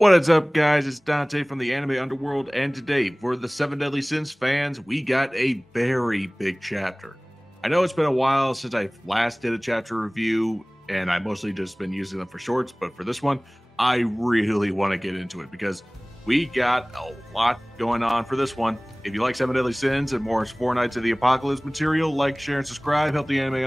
What is up, guys? It's Dante from the Anime Underworld, and today, for the Seven Deadly Sins fans, we got a very big chapter. I know it's been a while since I last did a chapter review, and I mostly just been using them for shorts, but for this one, I really want to get into it because we got a lot going on for this one. If you like Seven Deadly Sins and more Four Knights of the Apocalypse material, like, share, and subscribe, help the Anime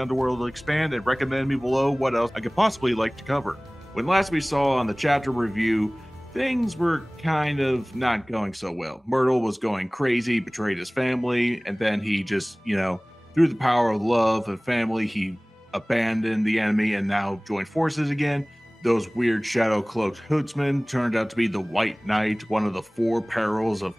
Underworld expand, and recommend me below what else I could possibly like to cover. When last we saw on the chapter review, things were kind of not going so well. Myrtle was going crazy, betrayed his family, and then he just, you know, through the power of love and family, he abandoned the enemy and now joined forces again. Those weird shadow cloaked hoodsmen turned out to be the White Knight, one of the four perils of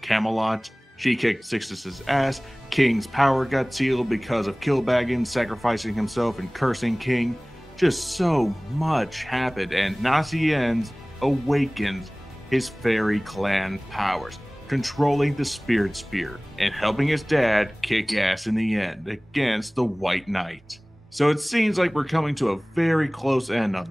Camelot. She kicked Sixtus's ass. King's power got sealed because of Kilbaggin sacrificing himself and cursing King. Just so much happened, and Nasiens awakened his fairy clan powers, controlling the Spirit Spear and helping his dad kick ass in the end against the White Knight. So it seems like we're coming to a very close end on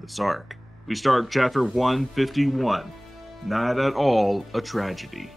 this arc. We start chapter 151, not at all a tragedy.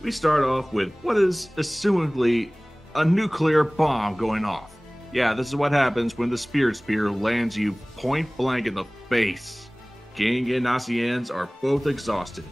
We start off with what is assumedly a nuclear bomb going off. Yeah, this is what happens when the Spirit Spear lands you point blank in the face. King and Nasiens are both exhausted,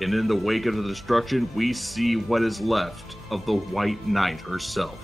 and in the wake of the destruction, we see what is left of the White Knight herself,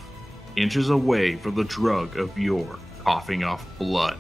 inches away from the drug of yore, coughing off blood.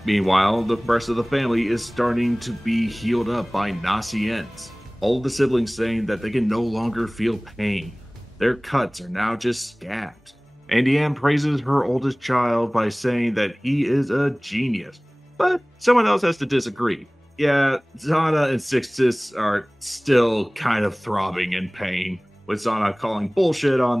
Meanwhile, the rest of the family is starting to be healed up by Nasiens. All the siblings saying that they can no longer feel pain. Their cuts are now just scabs. And Diane praises her oldest child by saying that he is a genius, but someone else has to disagree yeah, Zana and Sixtus are still kind of throbbing in pain, with Zana calling bullshit on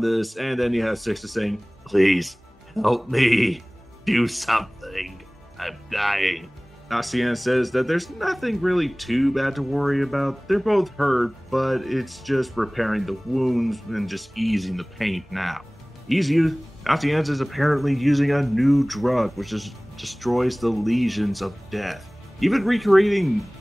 this, and then you have Sixtus saying, Please help me do something. I'm dying. Nasiens says that there's nothing really too bad to worry about. They're both hurt, but it's just repairing the wounds and just easing the pain now. He's used, Nasiens is apparently using a new drug which just destroys the lesions of death even recreating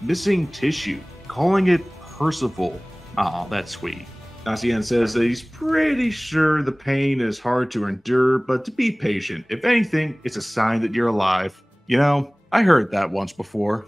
missing tissue, calling it Percival. Oh, that's sweet. Nasiens says that he's pretty sure the pain is hard to endure, but to be patient. If anything, it's a sign that you're alive. You know, I heard that once before.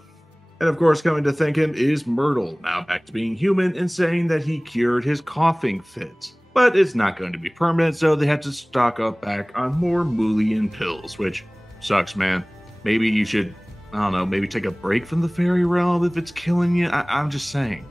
And of course, coming to thank him is Myrtle, now back to being human and saying that he cured his coughing fit. But it's not going to be permanent, so they have to stock up back on more Moulian pills, which sucks, man. Maybe you should I don't know, maybe take a break from the fairy realm if it's killing you. I- am just saying.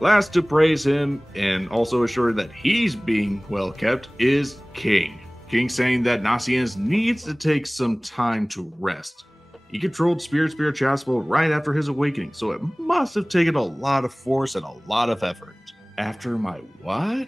Last to praise him and also assure that he's being well kept is King. King saying that Nasiens needs to take some time to rest. He controlled Spirit Spear Chastiefol right after his awakening, so it must have taken a lot of force and a lot of effort. After my what?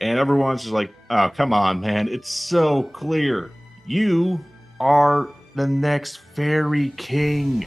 And everyone's just like, oh, come on, man. It's so clear. You are the next fairy king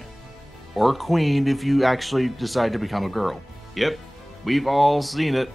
or queen if you actually decide to become a girl. Yep, we've all seen it.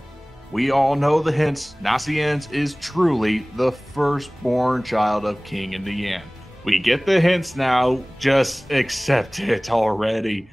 We all know the hints. Nasiens is truly the firstborn child of King and Diane. We get the hints now. Just accept it already.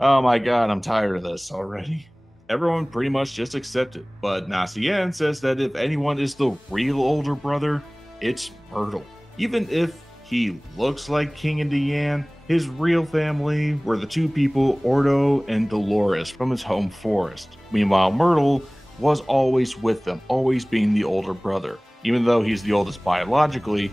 Oh my god, I'm tired of this already. Everyone pretty much just accept it. But Nasien says that if anyone is the real older brother, it's Myrtle. Even if he looks like King and. His real family were the two people, Ordo and Dolores, from his home forest. Meanwhile, Myrtle was always with them, always being the older brother. Even though he's the oldest biologically,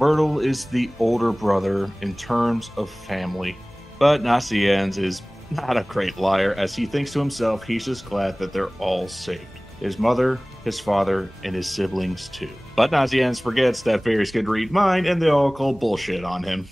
Myrtle is the older brother in terms of family. But Nasiens is not a great liar, as he thinks to himself he's just glad that they're all saved. His mother, his father, and his siblings too. But Nasiens forgets that fairies could read mind, and they all call bullshit on him,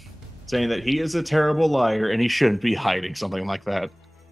saying that he is a terrible liar and he shouldn't be hiding something like that.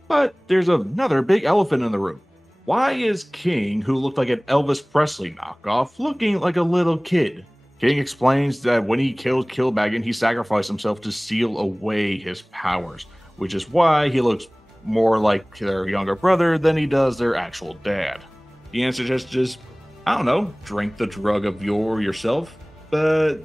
But there's another big elephant in the room. Why is King, who looked like an Elvis Presley knockoff, looking like a little kid? King explains that when he killed Kilbaggin, he sacrificed himself to seal away his powers, which is why he looks more like their younger brother than he does their actual dad. The answer is just I don't know, drink the drug of yore yourself. But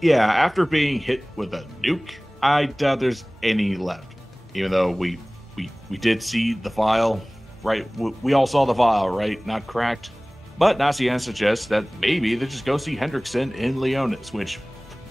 yeah, after being hit with a nuke, I doubt there's any left. Even though we we we did see the file, right? We, we all saw the vial, right? Not cracked. But Nasien suggests that maybe they just go see Hendrickson in Liones, which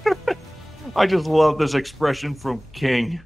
I just love this expression from King.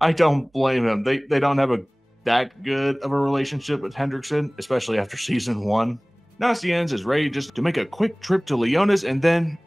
I don't blame him. They they don't have a that good of a relationship with Hendrickson, especially after season one. Nasiens is ready just to make a quick trip to Liones and then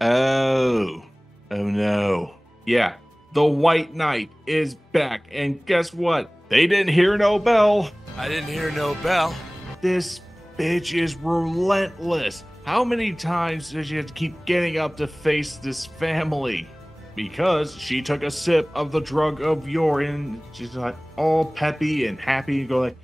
Oh. Oh no. Yeah. The White Knight is back. And guess what? They didn't hear no bell. I didn't hear no bell. This bitch is relentless. How many times does she have to keep getting up to face this family? Because she took a sip of the drug of yore and she's like all peppy and happy and go like,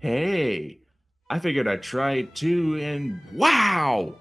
hey, I figured I'd try it too, and wow!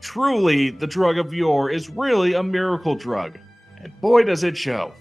Truly, the drug of yore is really a miracle drug. And boy does it show.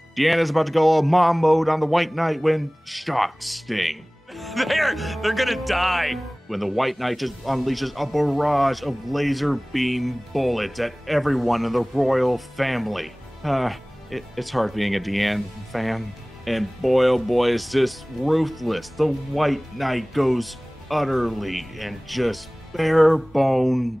Diane's about to go all mom mode on the White Knight when shocks sting. they're they're gonna die. When the White Knight just unleashes a barrage of laser beam bullets at everyone in the royal family. Uh, it, it's hard being a Diane fan. And boy, oh boy, is this ruthless. The White Knight goes utterly and just bare bone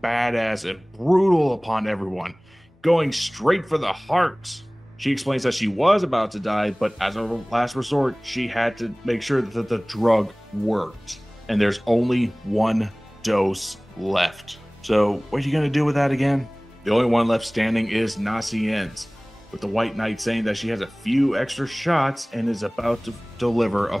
badass and brutal upon everyone, going straight for the heart. She explains that she was about to die, but as a last resort, she had to make sure that the drug worked. And there's only one dose left. So, what are you going to do with that again? The only one left standing is Nasiens, with the White Knight saying that she has a few extra shots and is about to deliver a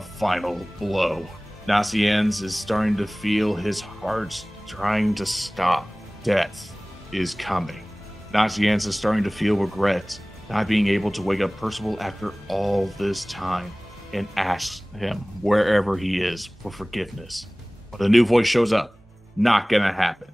final blow. Nasiens is starting to feel his heart trying to stop. Death is coming. Nasiens is starting to feel regret not being able to wake up Percival after all this time and ask him wherever he is for forgiveness. But a new voice shows up. Not gonna happen.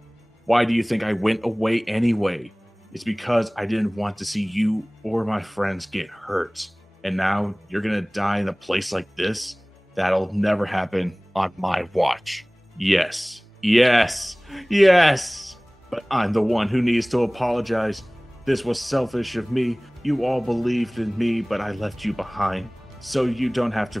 Why do you think I went away anyway? It's because I didn't want to see you or my friends get hurt. And now you're gonna die in a place like this? That'll never happen on my watch. Yes, yes, yes. But I'm the one who needs to apologize. This was selfish of me. You all believed in me, but I left you behind. So you don't have to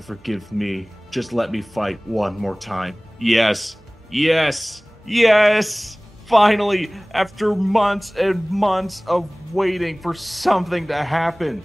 forgive me. Just let me fight one more time. Yes, yes, yes. Finally, after months and months of waiting for something to happen,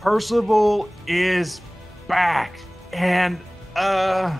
Percival is back. And, uh.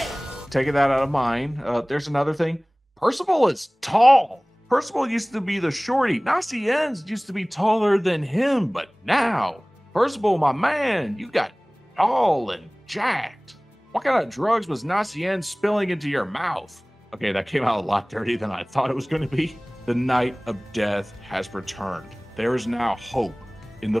Taking that out of mind, uh, there's another thing. Percival is tall. Percival used to be the shorty. Nasiens used to be taller than him, but now, Percival, my man, you got tall and jacked. What kind of drugs was Nacien spilling into your mouth? Okay, that came out a lot dirtier than I thought it was going to be. The knight of death has returned. There is now hope in the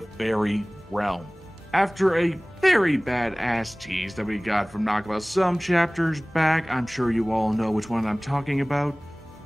fairy realm. After a very bad ass tease that we got from Nakaba some chapters back, I'm sure you all know which one I'm talking about.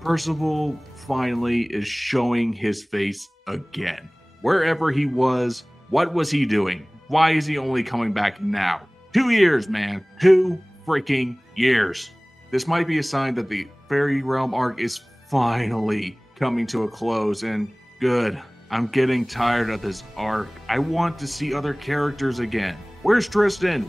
Percival finally is showing his face again. Wherever he was, what was he doing? Why is he only coming back now? Two years, man. Two freaking years. This might be a sign that the Fairy Realm arc is finally coming to a close, and good. I'm getting tired of this arc. I want to see other characters again. Where's Tristan?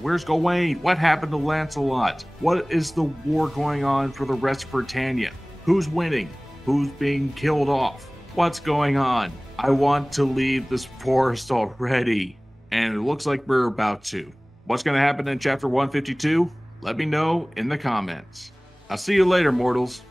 Where's Gawain? What happened to Lancelot? What is the war going on for the rest of Britannia? Who's winning? Who's being killed off? What's going on? I want to leave this forest already. And it looks like we're about to. What's going to happen in chapter 152? Let me know in the comments. I'll see you later, mortals.